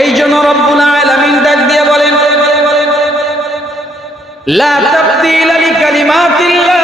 এই জন্য রব্বুল আলামিন ডাক দিয়ে বলেন, লা তাবদীল লিকালিমাতিল্লাহ।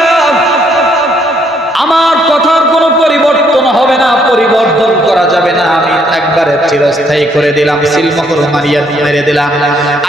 আমার কথার কোনো পরিবর্তন হবে না, পরিবর্তন করা যাবে না। আমি একবারে চিরস্থায়ী করে দিলাম সিলমোহর মারিয়া মেরে দিলাম।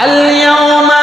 আল ইয়াউমা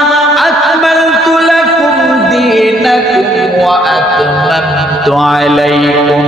আকমালতু লাকুম দীনাকুম ওয়া আতমামতু আলাইকুম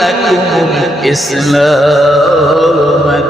লাকুমুল ইসলাম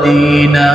দীনা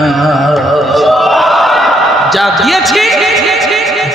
যা দিয়েছি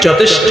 যথেষ্ট।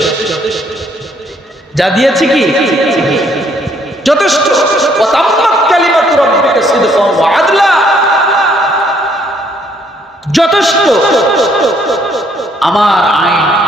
যা দিয়েছি কি? যথেষ্ট। যথেষ্ট। আমার আইন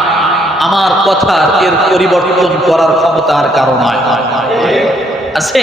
আমার কথা এর পরিবর্তন করার ক্ষমতা আর কারও নয় আছে?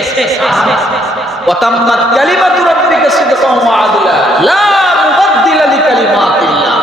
ওয়াতাম্মাত কালিমাতু রাব্বিকা সিদকান ওয়া আদলা লা মুবাদদিলা লিকালিমাতিল্লাহ।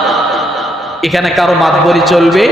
এখানে কারও মাতবরি চলবে?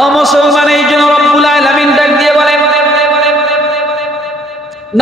ও মুসলমান, এই জন্য রব্বুল ডাক দিয়ে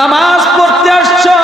নামাজ পড়তে আসছো,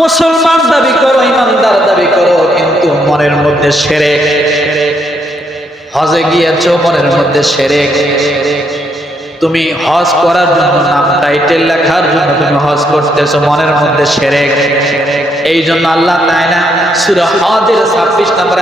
মুসলমান দাবি করো, ইমানদার দাবি করো, কিন্তু মনের মধ্যে সেরেক। হজে গিয়েছো মনের মধ্যে সেরে তুমি হজ করার জন্য নাম টাইটেল লেখার জন্য তুমি হজ করতেছো, মনের মধ্যে সেরে এই জন্য আল্লাহ হজের 26 নম্বর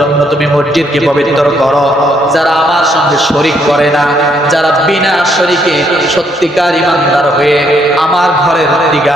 জন্য তুমি করো। যারা আমার করে না, যারা বিনা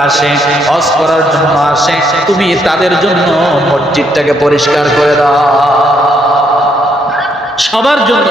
আসে, হজ করার জন্য আসে, তুমি তাদের জন্য মসজিদটাকে পরিষ্কার করে দাও। সবার জন্য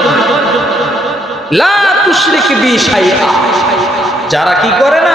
যারা কি করে না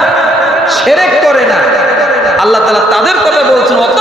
শিরক করে না। আল্লাহ তাআলা তাদের কথা বলছেন অত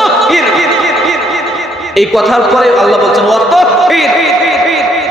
এই কথার পরে আল্লাহ বলছেন অত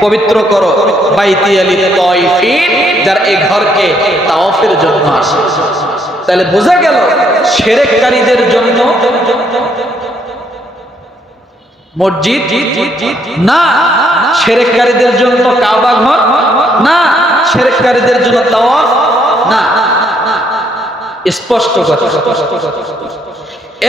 পবিত্র করো, বাইতি যারা এই ঘরকে তাওয়াফের জন্য আসে। তাহলে বোঝা গেল শিরককারীদের জন্য মসজিদ? না। সেরেককারীদের জন্য কাবা ঘর? না। সেরেককারীদের জন্য না। স্পষ্ট কথা।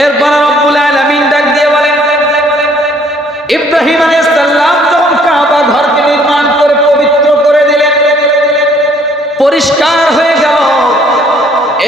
এরপর রব্বুল আলামিন ডাক দিয়ে বলেন, ইব্রাহিম আলাইহিস সালাম যখন কাবা ঘরকে নির্মাণ করে পবিত্র করে দিলেন, পরিষ্কার হয়ে গেল।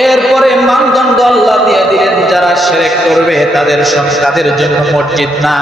এরপরে মানদণ্ড আল্লাহ দিয়ে দিলেন, যারা শিরক করবে তাদের সঙ্গে তাদের জন্য মসজিদ না।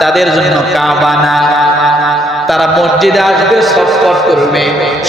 তাদের জন্য কাবা না। তারা মসজিদে আসবে সফর করবে।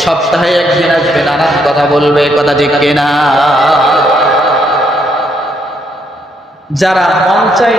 সপ্তাহে একদিন আসবে, নানান কথা বলবে, কথা ঠিক কিনা। যারা মন চাই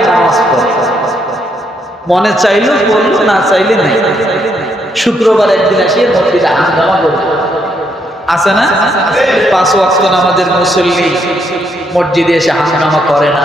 মনে চাইলেও পড়ল, না চাইলে নেই। শুক্রবার একদিন আসে মসজিদে হাঙ্গামা করবে আছে না? পাঁচ ওয়াক্ত নামাজের মুসল্লি মসজিদে এসে হাঙ্গামা করে না।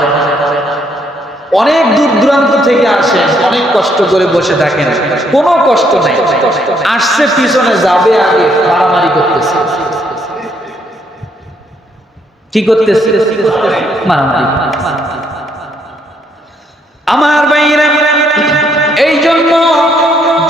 অনেক দূর দূরান্ত থেকে আসেন অনেক কষ্ট করে বসে থাকেন। কোনো কষ্ট নাই। আসছে, পিছনে যাবে আগে, মারামারি করতেছে। কি করতেছে? মারামারি। আমার বাইরে এই জন্য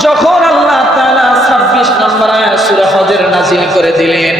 যখন আল্লাহ তাআলা 26 নম্বর আয়াত সূরা হজের নাযিল করে দিলেন,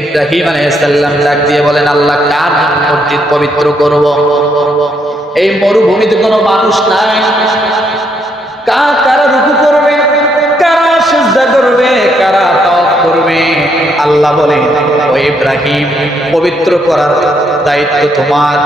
ইব্রাহিম আলাইহিস সালাম ডাক দিয়ে বলেন, আল্লাহ কার মসজিদ পবিত্র করব? এই মরুভূমিতে কোনো মানুষ নাই। কার রুকু করবে? কারা সিজদা করবে? কারা তাওয়াফ করবে? আল্লাহ বলেন, ও ইব্রাহিম, পবিত্র করার দায়িত্ব তোমার।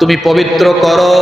তুমি পবিত্র করো,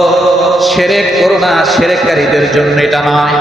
সেরেক করো না, সেরেককারীদের জন্য এটা নয়।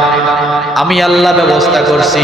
আমি আল্লাহ ব্যবস্থা করছি।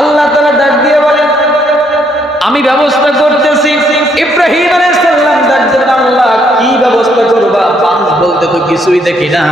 আল্লাহ তাআলা ডাক দিয়ে বলেন, আমি ব্যবস্থা করতেছি। ইব্রাহিম আলাইহিস সালাম ডাক আল্লাহ, কি ব্যবস্থা বলতে তো কিছুই দেখি না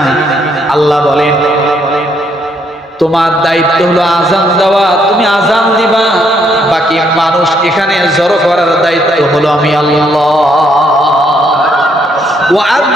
আল্লাহ বলেন তোমার দায়িত্ব হলো আজান দেওয়া তুমি আজান দিবা বাকি মানুষ এখানে জড়ো করার দায়িত্ব হলো আমি আল্লাহ وأذن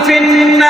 في الناس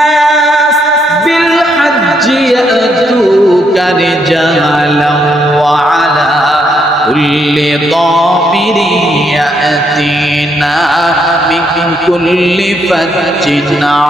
كل فج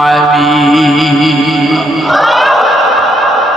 عميق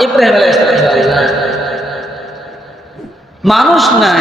ইব্রাহিম আলাইহিস সালাম মানুষ নাই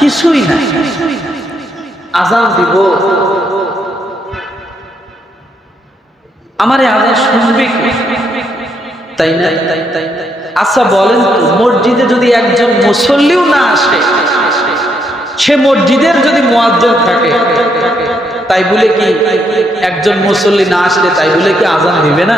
কিছুই নাই আজান দিব আমার এই আজান শুনবে কি তাই না আচ্ছা বলেন তো মসজিদে যদি একজন মুসল্লিও না আসে সে মসজিদের যদি মোয়াজ্জেন থাকে তাই বলে কি একজন মুসল্লি না আসলে তাই বলে কি আজান দিবে না?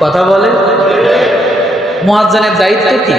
কথা বলে? দায়িত্ব কি?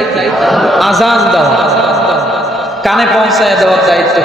আজান দেওয়া। কানে পৌঁছায় দেওয়ার দায়িত্ব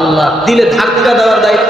আল্লাহ। দিলে ধাক্কা দেওয়ার দায়িত্ব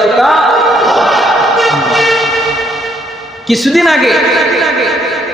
কিছুদিন আগে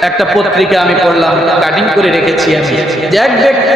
একটা পত্রিকা আমি পড়লাম, কাটিং করে রেখেছি আমি। এক ব্যক্তি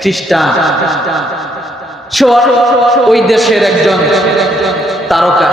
খ্রিস্টান। সে ওই দেশের একজন তারকা,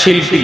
শিল্পী।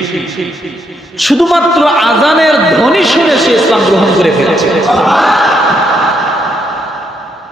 শুধুমাত্র আজানের ধ্বনি শুনে সে ইসলাম গ্রহণ করে ফেলেছে।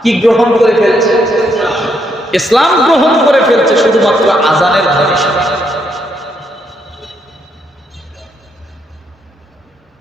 কি গ্রহণ করে ফেলছে? ইসলাম গ্রহণ করে ফেলছে শুধুমাত্র আজানের ধ্বনি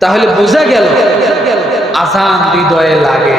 তাহলে বোঝা গেল, আজান হৃদয়ে লাগে।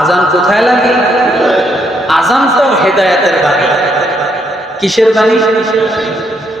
আজান কোথায় লাগে? হেদায়াতের বাণী। কিসের বাণী?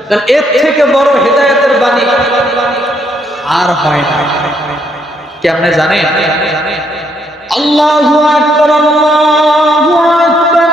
কারণ এর থেকে বড় হেদায়াতের বাণী আর হয় না। কেমনে জানেন? আল্লাহু আকবার আল্লাহু আকবার।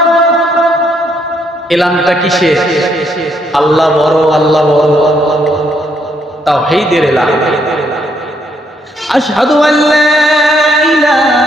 এলানটা কিসের? আল্লাহ বড় আল্লাহ বড়। তাওহীদের এলান। আশহাদু আল্লা ইলাহা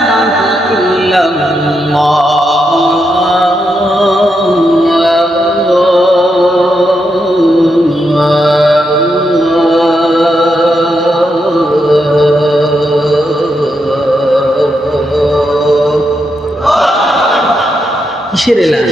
কিসের এলান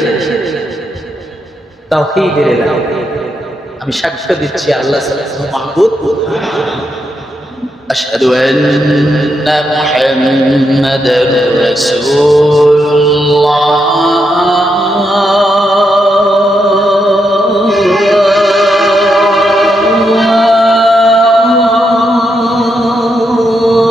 তাওহীদের এলান আমি সাক্ষ্য দিচ্ছি আল্লাহ মাহবুব أشهد أن محمدا رسول الله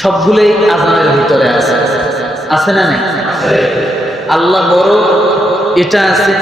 সবগুলোই আজানের ভিতরে আছে। আছে না নাই? আল্লাহ বড়, এটা আছে,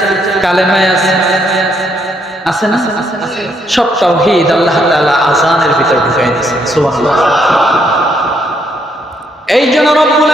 কালেমায় আছে। আছে না? সব তাওহীদ আল্লাহ তাআলা আজানের ভিতরে ঢুকাই দিয়েছে এই জন্য রব্বুল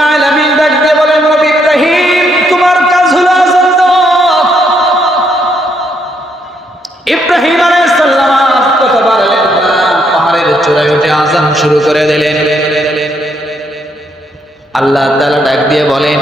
আল্লাহ তালা ডাক দিয়ে বলেন,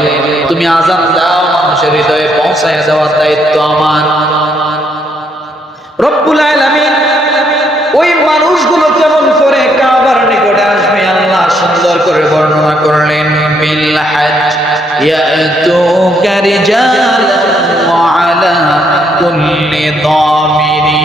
তুমি আজান দাও, মানুষের হৃদয়ে পৌঁছায় দেওয়ার দায়িত্ব আমার। রব্বুল আলামিন ওই মানুষগুলো কেমন করে কাবার নিকটে আসবে আল্লাহ সুন্দর করে বর্ণনা করলেন আলা কুল্লি দামিরি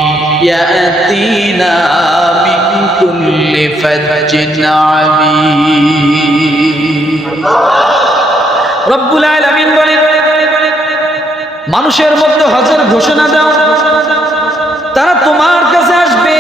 রব্বুল আলামিন বলেন, মানুষের মধ্যে হজের ঘোষণা দাও, তারা তোমার কাছে আসবে,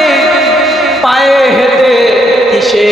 পায়ে হেঁটে কিসে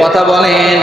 কথা বলেন।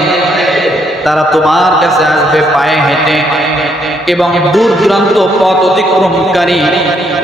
তারা তোমার কাছে আসবে পায়ে হেঁটে এবং দূর দূরান্ত পথ অতিক্রমকারী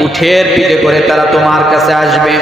উঠের পিঠে করে তারা তোমার কাছে আসবে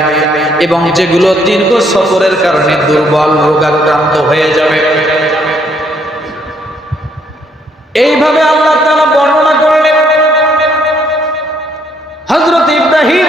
এবং যেগুলো দীর্ঘ সফরের কারণে দুর্বল, রোগাক্রান্ত হয়ে যাবে। এইভাবে আল্লাহ তারা বর্ণনা করলেন। হজরত ইব্রাহিম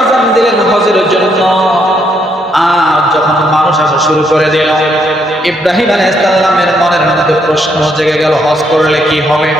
আজান দিলেন হজের জন্য। আর যখন মানুষ আসা শুরু করে দিল, ইব্রাহিম আলাইসাল্লামের মনের মধ্যে প্রশ্ন জেগে গেল, হজ করলে কি হবে?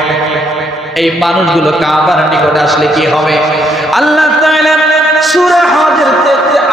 এই মানুষগুলো কাবার নিকটে আসলে কি হবে? আল্লাহ তাআলা সূরা হজের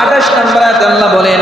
28 নম্বর বলেন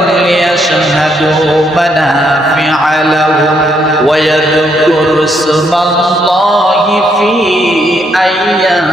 لهم ويذكروا اسم الله في في أيام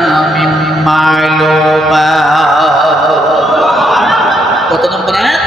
معلومات কত নম্বর আয়াত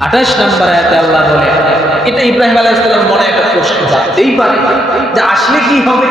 আঠাশ নম্বর আয়াতে আল্লাহ বলে এটা ইব্রাহিম আলাইহিসসালাম মনে একটা প্রশ্ন জাগতেই পারে যে আসলে কি হবে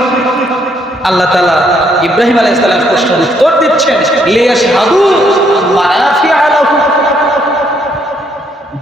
আল্লাহ তাআলা ইব্রাহিম আলাইহিসসালাম প্রশ্নের উত্তর দিচ্ছেন লিয়াশহাদু মানাফিআ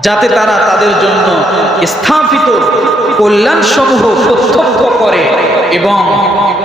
যাতে তারা তাদের জন্য স্থাপিত কল্যাণ সমূহ প্রত্যক্ষ করে এবং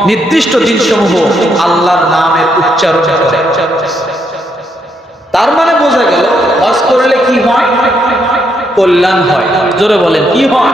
নির্দিষ্ট দিনসমূহ আল্লাহর নামের উচ্চারণ করে। তার মানে বোঝা গেল, হজ করলে কি হয়? কল্যাণ হয়। জোরে বলেন, কি হয়?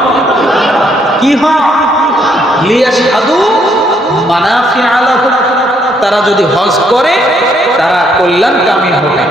কি হয়? তারা যদি হজ করে, তারা কল্যাণকামী হবে।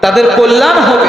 তাদের কল্যাণ হবে।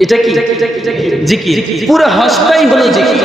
এটা কি? জিকির। পুরো হজটাই হলো জিকির।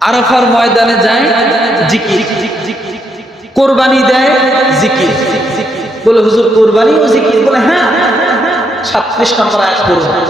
আরাফার ময়দানে যায় জিকির। কোরবানি দেয় জিকির। বলে হুজুর কোরবানি ও জিকির? বলে হ্যাঁ, হ্যাঁ, হ্যাঁ, হ্যাঁ। সাতত্রিশ নম্বর আয়াত কোরবানি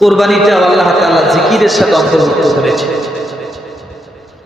কোরবানিটা আল্লাহ তাআলা জিকিরের সাথে অন্তর্ভুক্ত করেছে।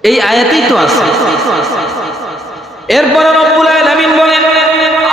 এই আয়াতেই তো আছে। এরপরে রব্বুল আলামিন বলেন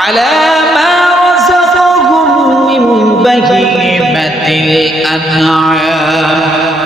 আলা بهيمة الأنعام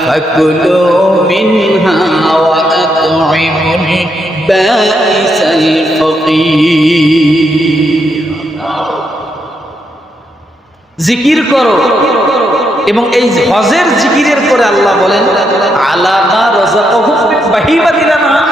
فكلوا منها وأطعموا البائس الفقير জিকির করো এবং এই হজের জিকিরের পরে আল্লাহ বলেন আলামা রাযাকাহুম মিন বাহিমাতিল আনআম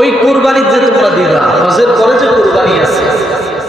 ওই কুরবানি যে তোমরা দিবা হজের পরে যে কুরবানি আছে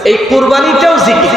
এই কুরবানিটাও জিকির।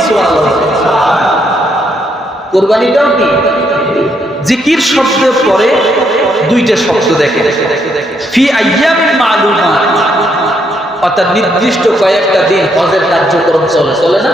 কুরবানিটাও কি? জিকির শব্দের পরে দুইটা শব্দ দেখে। ফি আইয়ামিন মালুমাত। অর্থাৎ নির্দিষ্ট কয়েকটা দিন হজের কার্যক্রম চলে চলে না?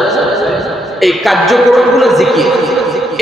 এই কার্যক্রমগুলো জিকির।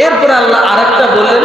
এরপর আল্লাহ আরেকটা বলেন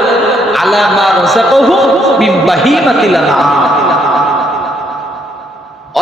আলামা রাযাকাহু মিন বাহিমাতিল আনআম।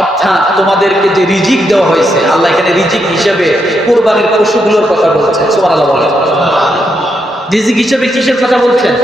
অর্থাৎ তোমাদেরকে যে রিজিক দেওয়া হয়েছে, আল্লাহ এখানে রিজিক হিসেবে কুরবানির পশুগুলোর কথা বলছেন রিজিক হিসেবে কিসের কথা বলছেন?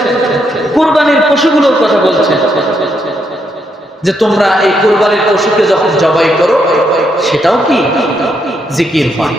কুরবানির পশুগুলোর কথা বলছেন। যে তোমরা এই কোরবানির পশুকে যখন জবাই করো, সেটাও কি? জিকির হয়।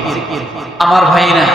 আমার ভাইরা